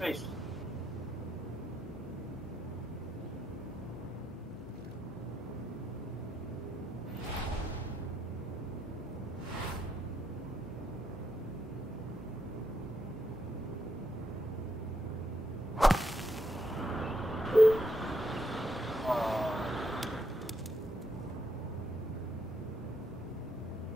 É isso.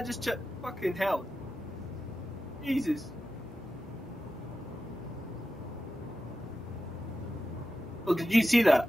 I just checked. Fucking hell. Jesus. Oh, did you see that?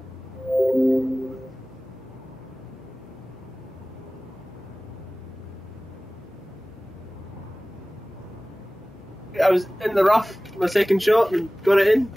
I was in the rough, my second shot, and got it in.